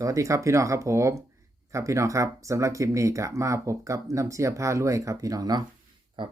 สวัสดีครับพี่น้องครับผมครับพี่น้องครับสำหรับคลิปนี้ก็มาพบกับน้ำเชี่ยผ้ารวยครับพี่น้องเนาะครับ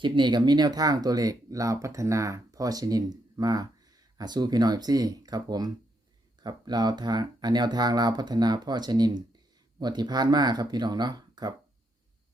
คลิปนี้ก็มีแนวทางตัวเลขลาวพัฒนาพ่อชนินมาหาสู้พี่น้องเอฟซีครับผมครับลาวทางอแนวทางลาวพัฒนาพ่อชนินงวดที่ผ่านมาครับพี่น้องเนาะครับ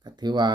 ก็ถือว่า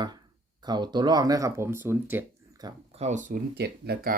เข่าตัวรองนะครับผม07ครับเข้า07แล้วก็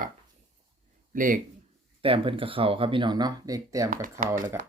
เลขแต้มเพิ่นกับเข่าครับพี่น้องเนาะเลขแต้มกับเข่าแล้วก็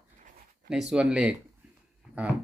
ในส่วนเลขอ่า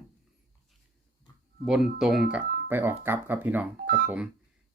บนตรงกับไปออกกลับครับพี่น้องครับผม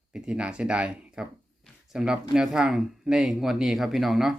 เป็นที่น่าเสียดายครับสำหรับแนวทางในงวดนี้ครับพี่น้องเนาะ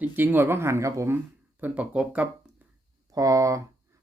จริงๆงวดว่างหันครับผมเพิ่นประกบกับพอ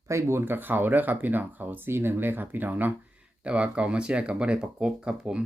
ไพ่บูนกับเขาเด้อครับพี่น้องเขาซีหนึ่งเลยครับพี่น้องเนาะแต่ว่าเก่ามาเชียร์กับบ่ได้ประกบครับผม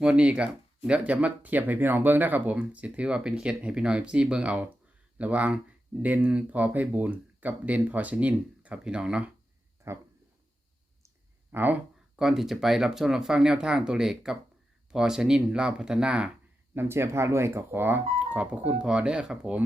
งวดนี้ก็เดี๋ยวจะมาเทียบให้พี่น้องเบิ่งได้ครับผมสิถือว่าเป็นเคล็ดให้พี่น้องเอฟซีเบิ่งเอา ระว่างเด่นพอไพ่บูน กับเดนพอชนินครับพี่น้องเนาะครับ เอาก่อนที่จะไปรับชมรับฟังแนวทางตัวเลขกับพอชนินเล่าพัฒนานำเชียร์ผ้ารวยก็ขอ ขอบพระคุณพอเด้อครับผม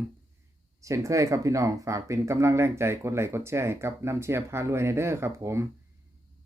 เช่นเคยครับพี่น้องฝากเป็นกำลังแรงใจกดไลค์กดแชร์กับน้ำเชียร์ผ้ารวยในเด้อครับผม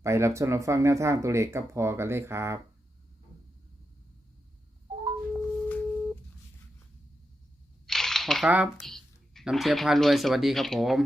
ไปรับชมรับฟังแนวทางตัวเลขกับพอกันเลยครับพอครับ น้ำเชียร์ผ้ารวยสวัสดีครับผม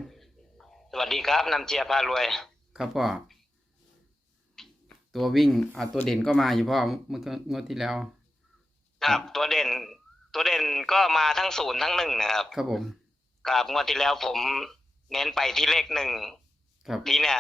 สวัสดีครับนำเชียร์พารวย ครับพ่อ ตัววิ่งอ่าตัวเด่นก็มาอยู่พ่อเมื่องวดที่แล้ว ครับ ตัวเด่น ตัวเด่นก็มาทั้งศูนย์ทั้งหนึ่งนะครับ ครับผมครับงวดที่แล้วผมเน้นไปที่เลขหนึ่งครับทีเนี่ย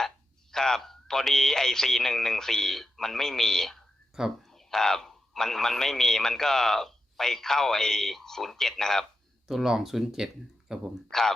ครับ พอดีไอซีหนึ่งหนึ่งสี่มันไม่มี ครับครับมันมันไม่มีมันก็ไปเข้าไอศูนย์เจ็ดนะครับ ตัวรองศูนย์เจ็ด ครับผมครับ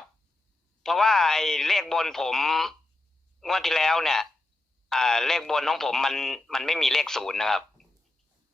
เพราะว่าไอเลขบนผมงวดที่แล้วเนี่ย อ่า เลขบนของผมมันมันไม่มีเลขศูนย์นะครับ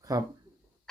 ครับ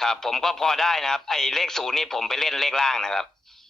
ครับ ผมก็พอได้นะครับ ไอเลขศูนย์นี่ผมไปเล่นเลขล่างนะครับ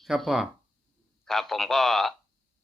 ครับพ่อครับ ผมก็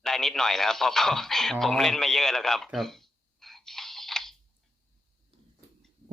ได้นิดหน่อยนะครับเพราะเพราะอ๋อ ผมเล่นมาเยอะแล้วครับ ครับ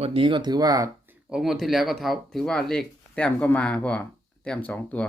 วันนี้ก็ถือว่าโอ้งวดที่แล้วก็เท่าถือว่าเลขแต้มก็มาพ่อแต้มสองตัว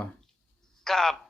ครับมัน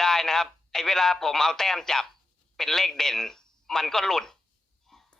ก็น่าเสียดายนะครับ ไอ้เวลาผมเอาแต้มจับเป็นเลขเด่น มันก็หลุด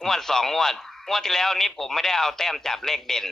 งวดสองงวด งวดที่แล้วนี่ผมไม่ได้เอาแต้มจับเลขเด่น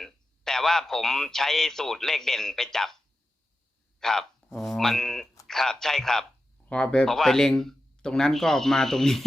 แต่ว่าผมใช้สูตรเลขเด่นไปจับ ครับ อ๋อมันครับใช่ครับ พอไปเพราะว่า ไปเล็งตรงนั้นก็มาตรงนี้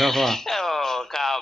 ครับพ่อโอ้ครับ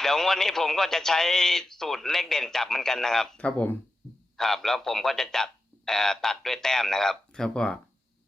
เดี๋ยวงวดนี้ผมก็จะใช้สูตรเลขเด่นจับเหมือนกันนะครับ ครับผม ครับ แล้วผมก็จะจับเอ่อตัดด้วยแต้มนะครับ ครับพ่อ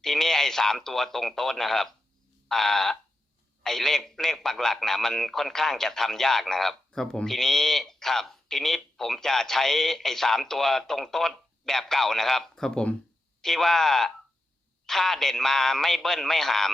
ทีนี้ไอ้สามตัวตรงโต๊ะนะครับ อ่า ไอ้เลขเลขปักหลักนะมันค่อนข้างจะทำยากนะครับ ครับผม ทีนี้ครับ ทีนี้ผมจะใช้ไอ้สามตัวตรงโต๊ะแบบเก่านะครับ ครับผม ที่ว่าถ้าเด่นมาไม่เบิ้ลไม่หาม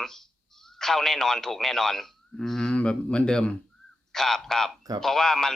เข้าแน่นอนถูกแน่นอน อืมแบบเหมือนเดิม ครับครับครับ เพราะว่ามัน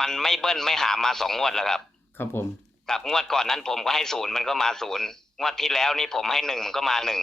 มันไม่เบิ้ลไม่หามมาสองงวดแล้วครับ ครับผมครับงวดก่อนนั้นผมก็ให้ศูนย์มันก็มาศูนย์ งวดที่แล้วนี่ผมให้หนึ่งมันก็มาหนึ่ง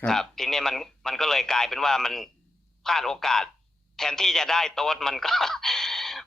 ครัครับบทีนี้มันมันก็เลยกลายเป็นว่ามันพลาดโอกาส แทนที่จะได้โต๊ดมันก็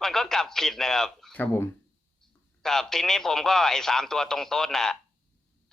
มันก็กลับผิดนะครับ ครับผมครับทีนี้ผมก็ไอ้สามตัวตรงโต๊ดน่ะ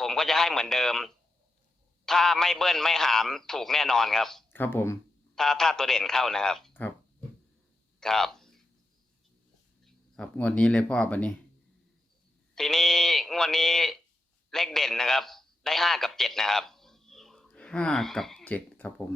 ผมก็จะให้เหมือนเดิม ถ้าไม่เบิ้ลไม่หามถูกแน่นอนครับ ครับผม ถ้าถ้าตัวเด่นเข้านะครับ ครับ ครับ ครับงวดนี้เลยพ่อบันนี้ ทีนี้งวดนี้เลขเด่นนะครับ ได้ห้ากับเจ็ดนะครับ ห้ากับเจ็ดครับผม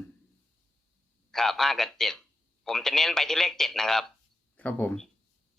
ครับห้ากับเจ็ดผมจะเน้นไปที่เลขเจ็ดนะครับ ครับผม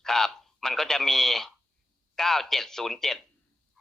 ครับ มันก็จะมีเก้าเจ็ดศูนย์เจ็ด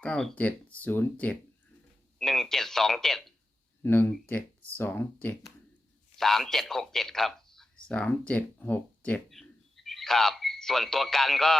เก้าเจ็ดศูนย์เจ็ดหนึ่งเจ็ดสองเจ็ดหนึ่งเจ็ดสองเจ็ดสามเจ็ดหกเจ็ดครับสามเจ็ดหกเจ็ดครับ ส่วนตัวกันก็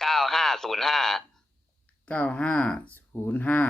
เก้าห้าศูนย์ห้าเก้าห้าศูนย์ห้า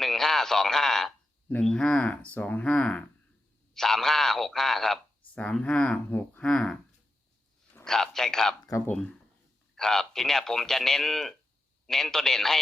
หนึ่งห้าสองห้าหนึ่งห้าสองห้าสามห้าหกห้าครับสามห้าหกห้าครับใช่ครับ ครับผม ครับ ทีเนี้ยผมจะเน้น เน้นตัวเด่นให้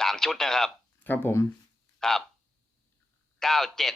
สามชุดนะครับ ครับผม ครับเก้าเจ็ด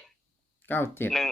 เก้าเจ็ดหนึ่ง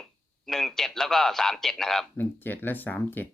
หนึ่งเจ็ดแล้วก็สามเจ็ดนะครับหนึ่งเจ็ดและสามเจ็ด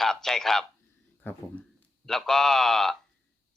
ครับใช่ครับ ครับผม แล้วก็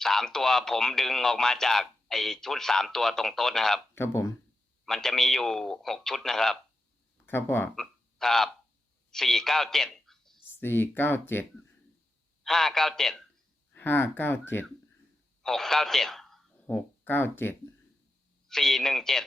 สามตัวผมดึงออกมาจาก ไอชุดสามตัวตรงโต๊ะนะครับ ครับผม มันจะมีอยู่หกชุดนะครับคครับพ่อครับสี่เก้าเจ็ดสี่เก้าเจ็ดห้าเก้าเจ็ดห้าเก้าเจ็ดหกเก้าเจ็ดหกเก้าเจ็ดสี่หนึ่งเจ็ด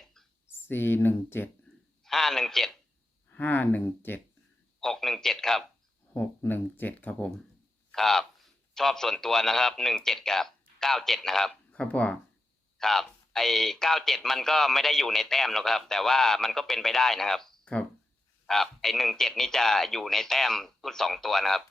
สี่หนึ่งเจ็ดห้าหนึ่งเจ็ดห้าหนึ่งเจ็ดหกหนึ่งเจ็ดครับหกหนึ่งเจ็ดครับผม ครับ ชอบส่วนตัวนะครับหนึ่งเจ็ดกับเก้าเจ็ดนะครับ ครับพ่อ ครับ ไอ้เก้าเจ็ดมันก็ไม่ได้อยู่ในแต้มหรอกครับ แต่ว่ามันก็เป็นไปได้นะครับ ครับ ครับ ไอ้หนึ่งเจ็ดนี้จะอยู่ในแต้มชุดสองตัวนะครับ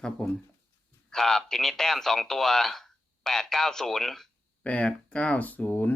ครับผม ครับ ทีนี้แต้มสองตัวแปดเก้าศูนย์แปดเก้าศูนย์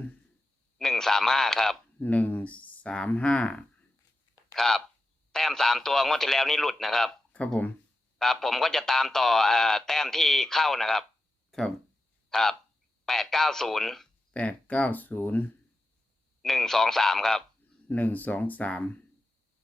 หนึ่งสามห้าครับหนึ่งสามห้าครับ แต้มสามตัวงวดที่แล้วนี่หลุดนะครับ ครับผม ครับผมก็จะตามต่อเอ่อแต้มที่เข้านะครับ ครับ ครับแปดเก้าศูนย์ แปดเก้าศูนย์หนึ่งสองสามครับ หนึ่งสองสาม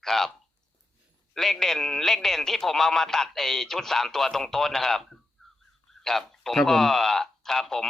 ครับ เลขเด่น เลขเด่นที่ผมเอามาตัดไอชุดสามตัวตรงโต๊ะนะครับ ครับ ผมก็ครับผม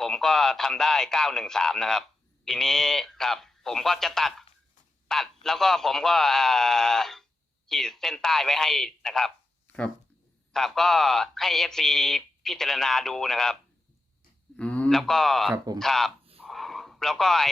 ผมก็ทำได้เก้าหนึ่งสามนะครับ ทีนี้ครับ ผมก็จะตัดตัดแล้วก็ผมก็เอ่อขีดเส้นใต้ไว้ให้นะครับ ครับ ครับก็ให้เอฟซีพิจารณาดูนะครับ อืมแล้วก็ครับผมครับแล้วก็ไอ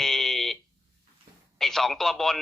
ไอสองตัวบน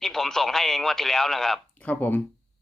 ที่ผมส่งให้งวดที่แล้วนะครับครับผม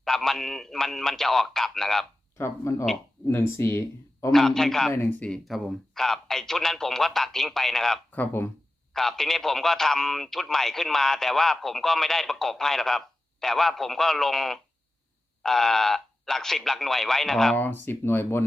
ครับมันมันมันจะออกกลับนะครับ ครับมันออกหนึ่งสี่โอ้คมัรันบใช่ครับ ได้หนึ่งสี่ครับผม ครับ ไอชุดนั้นผมก็ตัดทิ้งไปนะครับ ครับผม ครับทีนี้ผมก็ทำชุดใหม่ขึ้นมา แต่ว่าผมก็ไม่ได้ประกบให้หรอกครับ แต่ว่าผมก็ลงอ่าหลักสิบหลักหน่วยไว้นะครับ อ๋อสิบหน่วยบน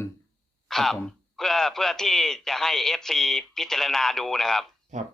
ครับ ผม เพื่อเพื่อที่จะให้เอฟซีพิจารณาดูนะครับ ครับ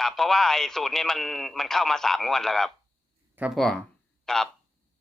ครับ เพราะว่าไอ้สูตรนี้มันมันเข้ามาสามงวดแล้วครับ ครับพ่อครับ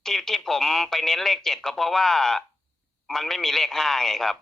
ที่ที่ผมไปเน้นเลขเจ็ดก็เพราะว่ามันไม่มีเลขห้าไงครับ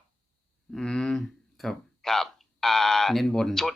อืมครับ ครับ อ่าเน้นบนชุด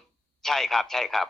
ใช่ครับ ใช่ครับ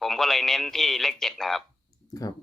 ผมก็เลยเน้นที่เลขเจ็ดนะครับ ครับ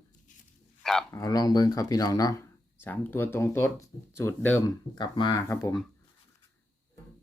ครับ เอาลองเบิ่งครับพี่น้องเนาะสามตัวตรงโต๊ดสูตรเดิมกลับมาครับผม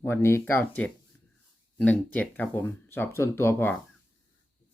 วันนี้เก้าเจ็ดหนึ่งเจ็ดครับผม สอบส่วนตัวพอ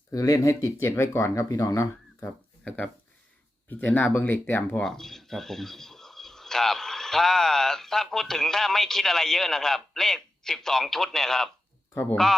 คือเล่นให้ติดเจ็ดไว้ก่อนครับพี่น้องเนาะครับแล้วกับ พิจารณาเบิ่งเหล็กแต้มพอครับผม ครับ ถ้าถ้าพูดถึงถ้าไม่คิดอะไรเยอะนะครับ เลขสิบสองชุดเนี่ยครับ ครับผม ก็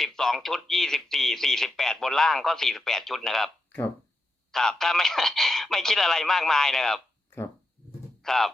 สิบสองชุดยี่สิบสี่สี่สิบแปดบนล่างก็สี่สิบแปดชุดนะครับ ครับ ครับ ถ้าไม่ไม่คิดอะไรมากมายนะครับ ครับ ครับ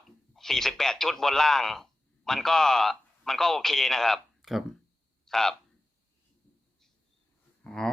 สี่สิบแปดชุดบนล่าง มันก็ มันก็โอเคนะครับ ครับครับเอา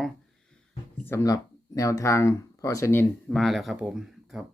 สำหรับแนวทางพ่อชนินมาแล้วครับผมครับ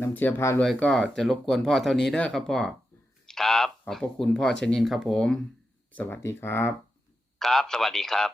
น้ำเชียร์พารวยก็จะรบกวนพ่อเท่านี้เด้อครับพ่อครับขอบพระคุณพ่อชนินครับผม สวัสดีครับ ครับ สวัสดีครับ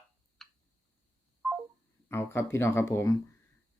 เอาครับพี่น้องครับผม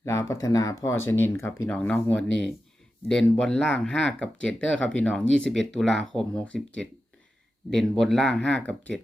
ลาวพัฒนาพ่อชนินครับพี่น้องเน้องงวดนี้ เด่นบนล่างห้ากับเจ็ดเด้อครับพี่น้องยี่สิบเอ็ดตุลาคมหกสิบเจ็ด เด่นบนล่างห้ากับเจ็ด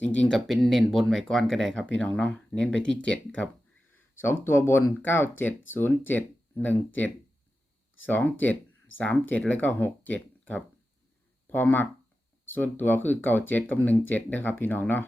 จริงๆกับเป็นเน้นบนไว้ก่อนก็ได้ครับพี่น้องเนาะเน้นไปที่เจ็ดครับสองตัวบนเก้าเจ็ดศูนย์เจ็ดหนึ่งเจ็ดสองเจ็ดสามเจ็ดแล้วก็หกเจ็ดครับ พอหมักส่วนตัวคือเก้าเจ็ดกับหนึ่งเจ็ดนะครับพี่น้องเนาะ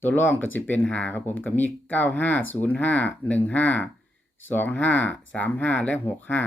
ตัวร่องก็จะเป็นหาครับผมก็มีเก้าห้าศูนย์ห้าหนึ่งห้าสองห้าสามห้าและหกห้า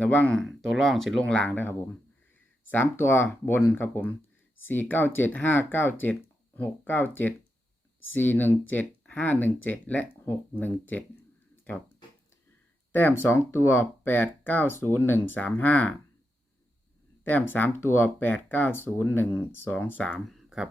ระวังตัวร่องจะลงลางนะครับผมสามตัวบนครับผม สี่เก้าเจ็ดห้าเก้าเจ็ดหกเก้าเจ็ดสี่หนึ่งเจ็ดห้าหนึ่งเจ็ดและหกหนึ่งเจ็ดครับแต้มสองตัวแปดเก้าศูนย์หนึ่งสามห้าแต้มสามตัวแปดเก้าศูนย์หนึ่งสองสามครับ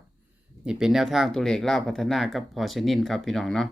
นี่เป็นแนวทางตัวเลขเล่าพัฒนากับพอชนินครับพี่น้องเนาะ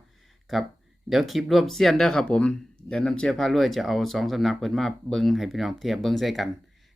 ครับเดี๋ยวคลิปรวมเสี้ยนเด้อครับผมเดี๋ยวน้ำเชื่อผ้ารวยจะเอาสองสำนักเปิดมาเบิ้งให้พี่น้องเทียบเบิ้งใส่กัน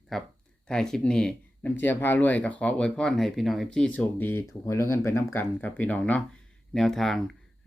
ครับถ่ายคลิปนี้ น้ำเชื่อผ้ารวยก็ขออวยพรให้พี่น้องเอฟซีโชคดี ถูกหวยเรื่องเงินไปน้ำกันครับพี่น้องเนาะแนวทาง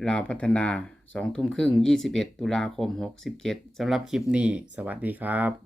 ลาวพัฒนาสองทุ่มครึ่งยี่สิบเอ็ดตุลาคมหกสิบเจ็ดสำหรับคลิปนี้ สวัสดีครับ